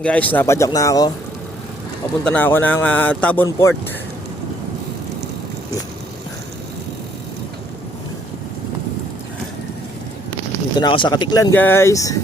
Guys, napadyak na ako. Papunta na ako ng ah, Tabon Port. Dito na ako sa Katiklan, guys.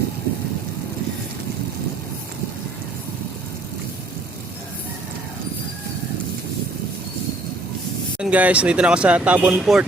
Guys, dito na ako sa Tabon Port.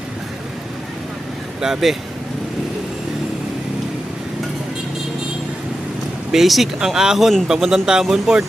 Grabe. Basic ang ahon papuntang Tabon Port.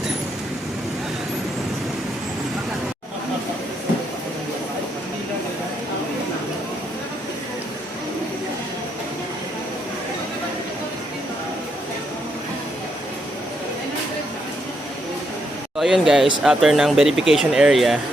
So ayun guys, after ng verification area,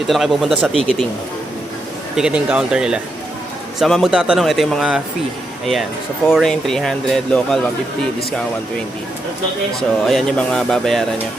dito na kayo pupunta sa ticketing. Ticketing counter nila. Sa mga magtatanong, ito yung mga fee. Ayan. Sa foreign, 300. Local, 150. Discount, 120. So, ayan yung mga babayaran nyo.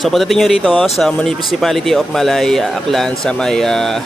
So, pagdating nyo rito sa Municipality of Malay, uh, Aklan, sa may uh,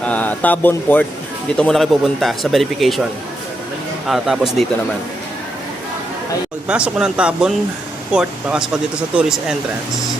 uh, Tabon Port, dito muna kayo pupunta sa verification. Ah, tapos dito naman. Pagpasok ko ng Tabon Port, papasok dito sa tourist entrance.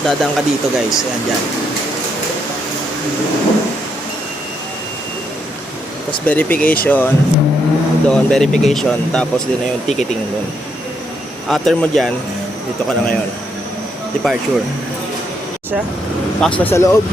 Dadaan ka dito guys. Ayan dyan. Tapos verification. Doon, verification. Tapos din na yung ticketing doon. After mo dyan, dito ka na ngayon. Departure. Siya, pasok sa loob.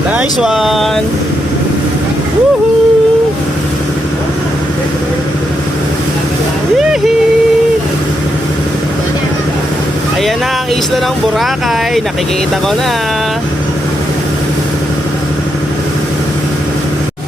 Nice one! Woohoo! Yehey! Ayan na ang isla ng Boracay. Nakikita ko na.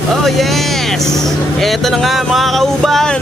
Oh yes! Eto na nga mga kauban.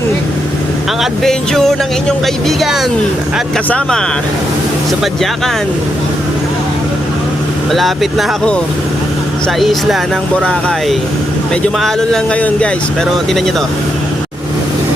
Ang adventure ng inyong kaibigan at kasama sa Padyakan. Malapit na ako sa isla ng Boracay. Medyo maalon lang ngayon guys, pero tinan nyo to.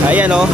Ayan oh.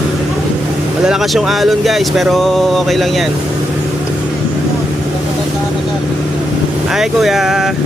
Malalakas yung alon guys, pero okay lang yan. Ay kuya.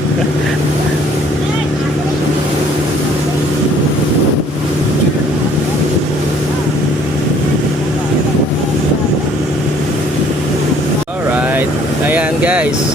Alright. Ayan guys.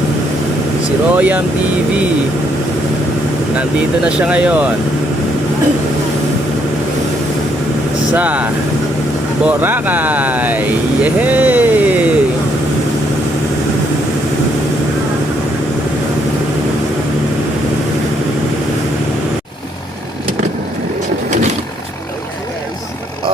Si Royam TV. Nandito na siya ngayon. Sa Boracay. Yehey!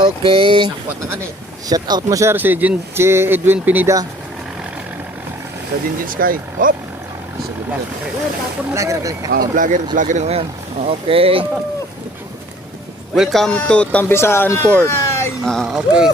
Okay. Shout out mo sir si, Jin, si Edwin Pinida. Sa Jinjin Sky. Hop. Ah, vlogger, vlogger ko ngayon. Okay. Welcome to Tambisaan Port. Ah, okay.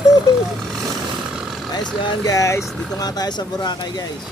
Nice one guys. Dito nga tayo sa Boracay guys.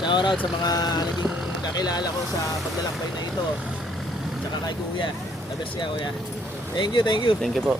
Shoutout sa mga naging kakilala ko sa paglalakbay na ito. Tsaka kay Kuya. The best ka Kuya. Thank you, thank you. Thank you po.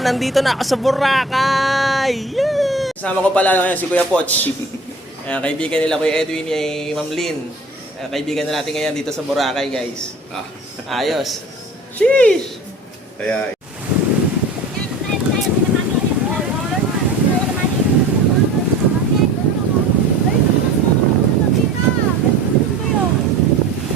Nandito na ako sa Boracay! Yay! Kasama ko pala ngayon si Kuya Poch. Ayan, kaibigan nila Kuya Edwin ay Ma'am Lynn. Ayan, kaibigan na natin ngayon dito sa Boracay guys. Ah. Ayos. Sheesh! Kaya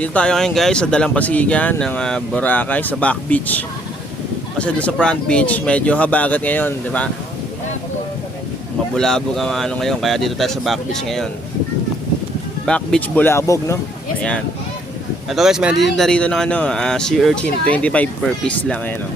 Dito tayo ngayon guys sa Dalampasigan ng ah, Boracay sa back beach. Kasi doon sa front beach medyo habagat ngayon, di ba? Mabulabog ang ano ngayon kaya dito tayo sa back beach ngayon. Back beach bulabog, no? Ayan. Ito guys, may nandito na rito ng ano, ah, sea urchin, 25 per piece lang ayan, oh.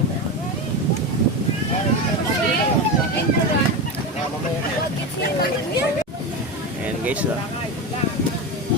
Ayan guys, oh.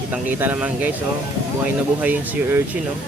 Kitang kita naman guys, oh. Buhay na buhay yung sea urchin, oh.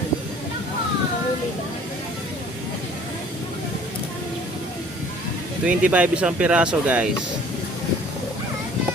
$25 isang piraso guys.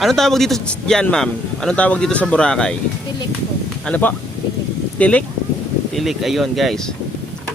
Anong tawag dito diyan, ma'am? Anong tawag dito sa Boracay? Tilik po. Ano po? Tilik? Tilik, ayun guys.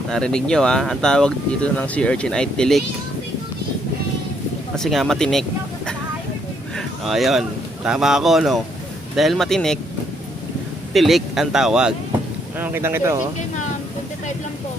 Narinig nyo ha, ang tawag dito ng sea urchin ay tilik. Kasi nga matinik. oh, ayun. Tama ako, no? Dahil matinik, tilik ang tawag. Ano, kitang ito, oh. Sige ma'am, 25 lang po.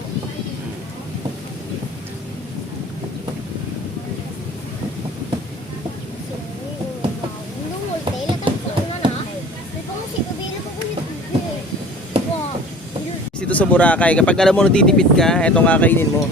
Dito sa Boracay, kapag alam mo natitipid ka, eto kakainin mo.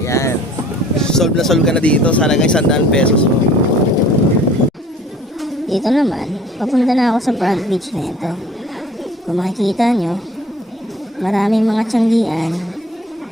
Ayan. Solve na solve ka na dito sa halagang 100 pesos mo. Dito naman, papunta na ako sa front beach na ito. Kung makikita nyo, maraming mga tiyanggian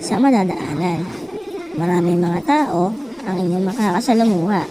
sa madadaanan. Maraming mga tao ang inyong makakasalamuha.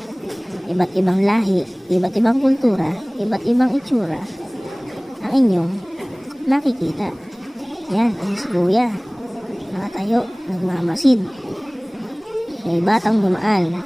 Iba't ibang lahi, iba't ibang kultura, iba't ibang itsura ang inyong makikita. Yan, ang si Kuya. Nakatayo, nagmamasid. May batang dumaan.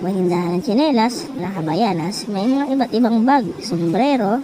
May hindahan ng tsinelas, nakabayanas, may mga iba't ibang bag, sombrero,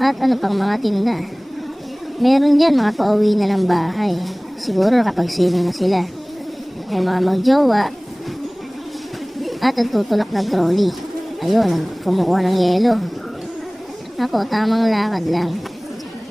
at ano pang mga tinda. Meron dyan mga pauwi na ng bahay. Siguro kapag sino na sila. May mga magjowa at ang tutulak na trolley. Ayun, kumukuha ng yelo. Ako, tamang lakad lang.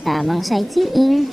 Tamang sightseeing.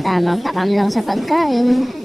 Tamang takam lang sa pagkain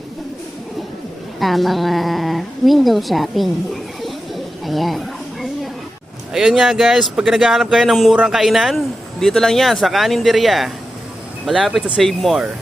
tamang ah, window shopping. Ayan. Ayun nga guys, pag naghahanap kayo ng murang kainan, dito lang yan, sa Kaninderia. Malapit sa Save More.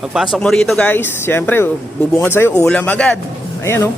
Pagpasok mo rito guys, siyempre, bubungad sa'yo, ulam agad. Ayan oh.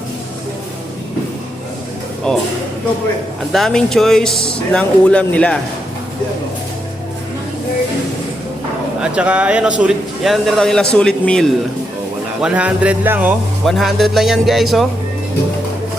Oh. Ang daming choice ng ulam nila. At saka, ayan oh, sulit, yan ang tinatawag nila sulit meal. 100 lang oh. 100 lang yan guys oh.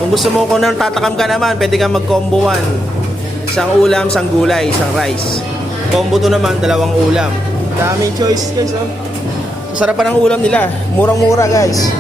Kung gusto mo kung tatakam ka naman, pwede kang mag-combo 1. Isang ulam, isang gulay, isang rice. Combo to naman, dalawang ulam. Daming choice guys oh. Sarap pa ng ulam nila. Murang-mura guys.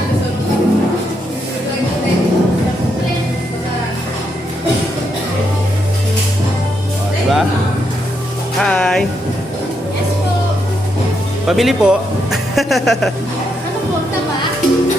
Oh, diba? Hi! Pabili po.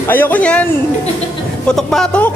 Ayoko niyan. Putok-patok.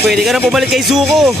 Pwede ka na bumalik kay Zuko.